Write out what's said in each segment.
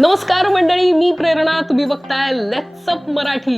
नमस्कार मंडळी मी प्रेरणा. तुम्ही बघताय लेट्स अप मराठी.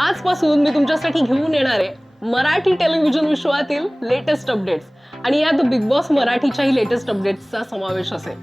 आजपासून मी तुमच्यासाठी घेऊन येणार आहे मराठी टेलिव्हिजन विश्वातील लेटेस्ट अपडेट्स आणि यात बिग बॉस मराठीच्याही लेटेस्ट अपडेट्सचा समावेश असेल.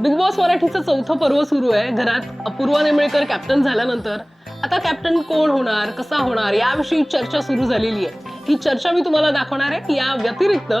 बिग बॉस मराठीचं चौथं पर्व सुरू आहे. घरात अपूर्वा नेमळेकर कॅप्टन झाल्यानंतर आता कॅप्टन कोण होणार कसा होणार याविषयी चर्चा सुरू झालेली आहे. ही चर्चा मी तुम्हाला दाखवणार आहे. या व्यतिरिक्त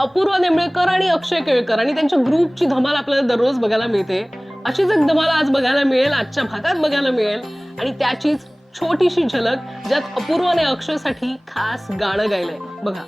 अपूर्वा नेमळेकर आणि अक्षय केळकर आणि त्यांच्या ग्रुपची धमाल आपल्याला दररोज बघायला मिळते. अशीच एक धमाल आज बघायला मिळेल आजच्या भागात बघायला मिळेल. आणि त्याचीच छोटीशी झलक ज्यात अपूर्वाने अक्षयसाठी खास गाणं गायलंय. बघा.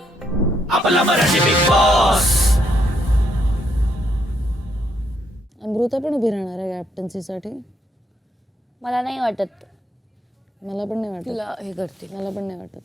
आपला मराठी बिग बॉस अमृता पण उभी राहणार आहे कॅप्टन्सीसाठी मला नाही वाटत. मला पण नाही वाटत. तिला हे करते मला पण नाही वाटत.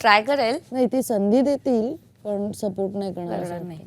ट्राय करेल. नाही ती संधी देतील पण सपोर्ट नाही करणार करणार. नाही.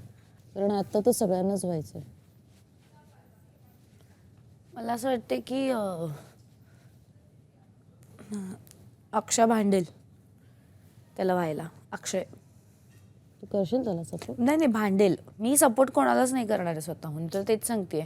कारण आता तर सगळ्यांनाच व्हायचंय. मला असं वाटते की अक्षय भांडेल त्याला व्हायला. अक्षय. तू करशील त्याला सपोर्ट नाही नाही भांडेल. मी सपोर्ट कोणालाच नाही करणार आहे स्वतःहून तर तेच सांगते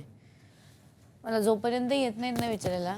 मला जोपर्यंत येत नाहीत ना विचारायला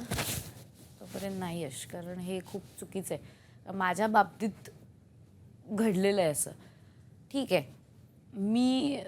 तोपर्यंत नाही यश कारण हे खूप चुकीचं आहे. माझ्या बाबतीत घडलेलं आहे असं. ठीक आहे. मी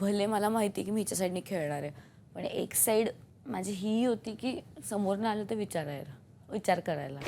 भले मला माहिती आहे की मी हिच्या साईडने खेळणार आहे पण एक साईड माझी ही होती की समोरनं आलं तर विचारायला विचार करायला.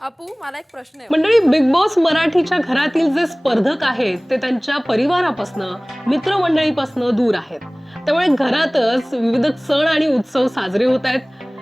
अपू मला एक प्रश्न आहे. मंडळी बिग बॉस मराठीच्या घरातील जे स्पर्धक आहेत ते त्यांच्या परिवारापासनं मित्रमंडळीपासनं दूर आहेत. त्यामुळे घरातच विविध सण आणि उत्सव साजरे होत आहेत.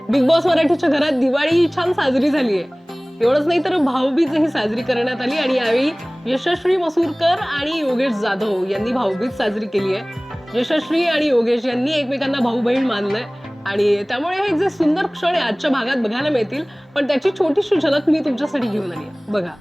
बिग बॉस मराठीच्या घरात दिवाळी छान साजरी झाली आहे एवढंच नाही तर भाऊबीजही साजरी करण्यात आली आणि यावेळी यशस्वी मसूरकर आणि योगेश जाधव यांनी भाऊबीज साजरी केली आहे यशस्वी आणि योगेश यांनी एकमेकांना भाऊ बहीण मानलंय. आणि त्यामुळे हे जे सुंदर क्षण आहे आजच्या भागात बघायला मिळतील. पण त्याची छोटीशी झलक मी तुमच्यासाठी घेऊन आली आहे. बघा.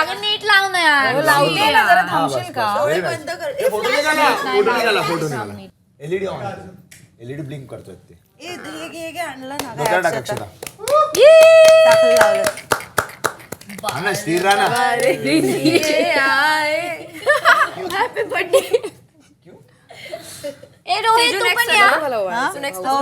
अगं नीट लाव ना यार. लावते ना जरा थांबशील का? फोटो निघाला फोटो निघाला फोटो निघाला. एलईडी ऑन एलईडी ब्लिंक करतोय ते. ए, घे, घे, घे, आणलं ना. डोक्याला टाक अक्षता टाकलं लावलं. हा ना स्थिर राहा ना हॅपी बर्थडे ए रोहित तू पण या हा?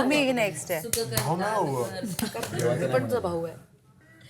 मी नेक्स्ट आहे हो ना, हो.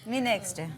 मी नेक्स्ट आहे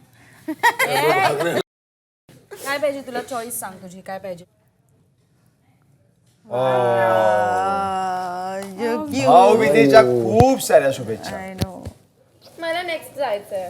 काय पाहिजे तुला चॉईस सांग तुझी काय पाहिजे भाऊबीजेच्या खूप साऱ्या शुभेच्छा. आय नो मला नेक्स्ट जायचंय.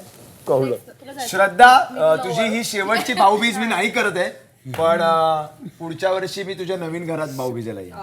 श्रद्धा अ, तुझी ही शेवटची भाऊबीज मी नाही करत आहे पण अ, पुढच्या वर्षी मी तुझ्या नवीन घरात भाऊबीजेला येईन.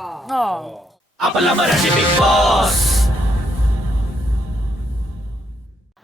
आपला मराठी बिग बॉस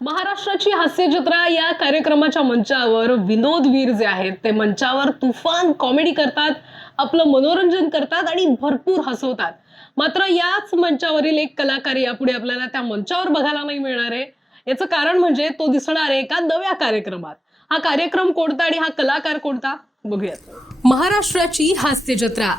महाराष्ट्राची हास्य जत्रा या कार्यक्रमाच्या मंचावर विनोदवीर जे आहेत ते मंचावर तुफान कॉमेडी करतात आपलं मनोरंजन करतात आणि भरपूर हसवतात. मात्र याच मंचावरील एक कलाकार यापुढे आपल्याला त्या मंचावर बघायला नाही मिळणार आहे. याचं कारण म्हणजे तो दिसणार आहे एका नव्या कार्यक्रमात. हा कार्यक्रम कोणता आणि हा कलाकार कोणता? बघूयात. महाराष्ट्राची हास्य जत्रा.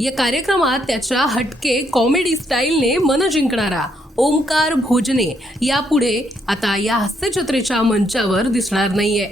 या कार्यक्रमात त्याच्या हटके कॉमेडी स्टाईलने मन जिंकणारा ओमकार भोजने यापुढे आता या हास्य जत्रेच्या मंचावर दिसणार नाहीये.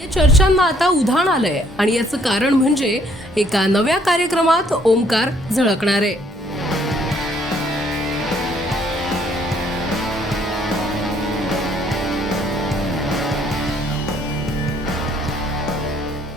या चर्चांना आता उधाण आलंय आणि याचं कारण म्हणजे एका नव्या कार्यक्रमात ओमकार झळकणार. आहे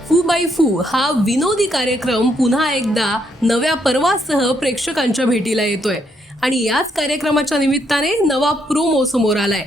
फू बाय फू हा विनोदी कार्यक्रम पुन्हा एकदा नव्या पर्वासह प्रेक्षकांच्या भेटीला येतोय. आणि याच कार्यक्रमाच्या निमित्ताने नवा प्रोमो समोर आलाय.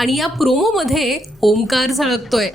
आणि या प्रोमोमध्ये ओमकार झळकतोय.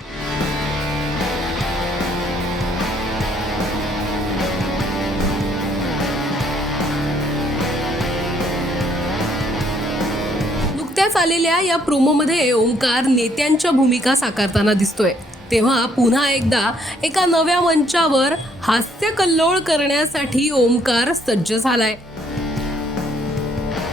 नुकत्याच आलेल्या या प्रोमोमध्ये ओमकार नेत्यांच्या भूमिका साकारताना दिसतोय. तेव्हा पुन्हा एकदा एका नव्या मंचावर हास्य कल्लोळ करण्यासाठी ओमकार सज्ज झालाय.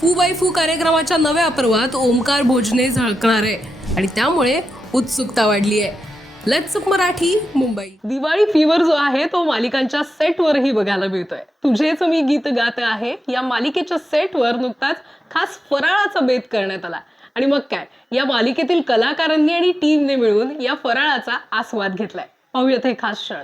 फू बाय फू कार्यक्रमाच्या नव्या पर्वात ओमकार भोजने झळकणार आहे आणि त्यामुळे उत्सुकता वाढली आहे let's up Marathi Mumbai. Diwali fever जो आहे तो मालिकांच्या सेटवरही बघायला मिळतोय. तुझेच मी गीत गात आहे या मालिकेच्या सेटवर नुकताच खास फराळाचा बेत करण्यात आला. आणि मग काय या मालिकेतील कलाकारांनी आणि टीमने मिळून या फराळाचा आस्वाद घेतलाय. पाहूयात हे खास क्षण.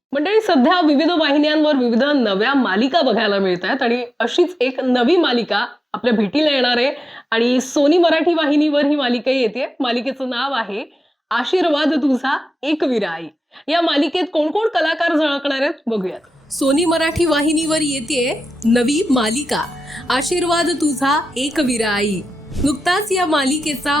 सध्या विविध वाहिन्यांवर विविध नव्या मालिका बघायला मिळत आहेत आणि अशीच एक नवी मालिका आपल्या भेटीला येणार आहे. आणि सोनी मराठी वाहिनीवर ही मालिका येते. मालिकेचं नाव आहे आशीर्वाद तुझा एक आई या मालिकेत कोण कोण कलाकार झळकणार आहेत बघूयात. सोनी मराठी वाहिनीवर येते नवी मालिका आशीर्वाद तुझा एक आई नुकताच या मालिकेचा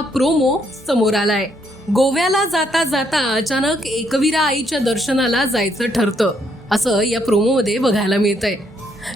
प्रोमो समोर आलाय. गोव्याला जाता जाता अचानक एकवीरा आईच्या दर्शनाला जायचं ठरतं असं या प्रोमोमध्ये बघायला मिळतंय.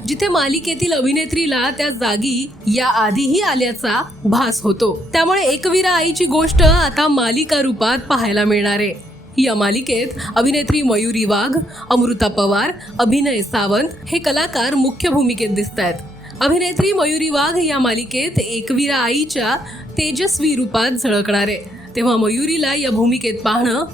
जिथे मालिकेतील अभिनेत्रीला त्या जागी या आधीही आल्याचा भास होतो. त्यामुळे एकवीरा आईची गोष्ट आता मालिका रूपात पाहायला मिळणार आहे. या मालिकेत अभिनेत्री मयुरी वाघ अमृता पवार अभिनय सावंत हे कलाकार मुख्य भूमिकेत दिसत आहेत अभिनेत्री मयुरी वाघ या मालिकेत एकवीरा आईच्या तेजस्वी रूपात झळकणार आहे. तेव्हा मयुरीला या भूमिकेत पाहणं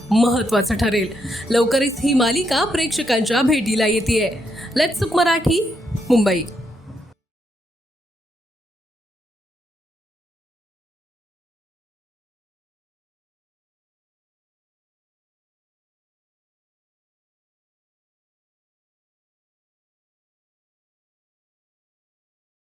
महत्वाचं ठरेल. लवकरच ही मालिका प्रेक्षकांच्या भेटीला येते लेट्स मराठी मुंबई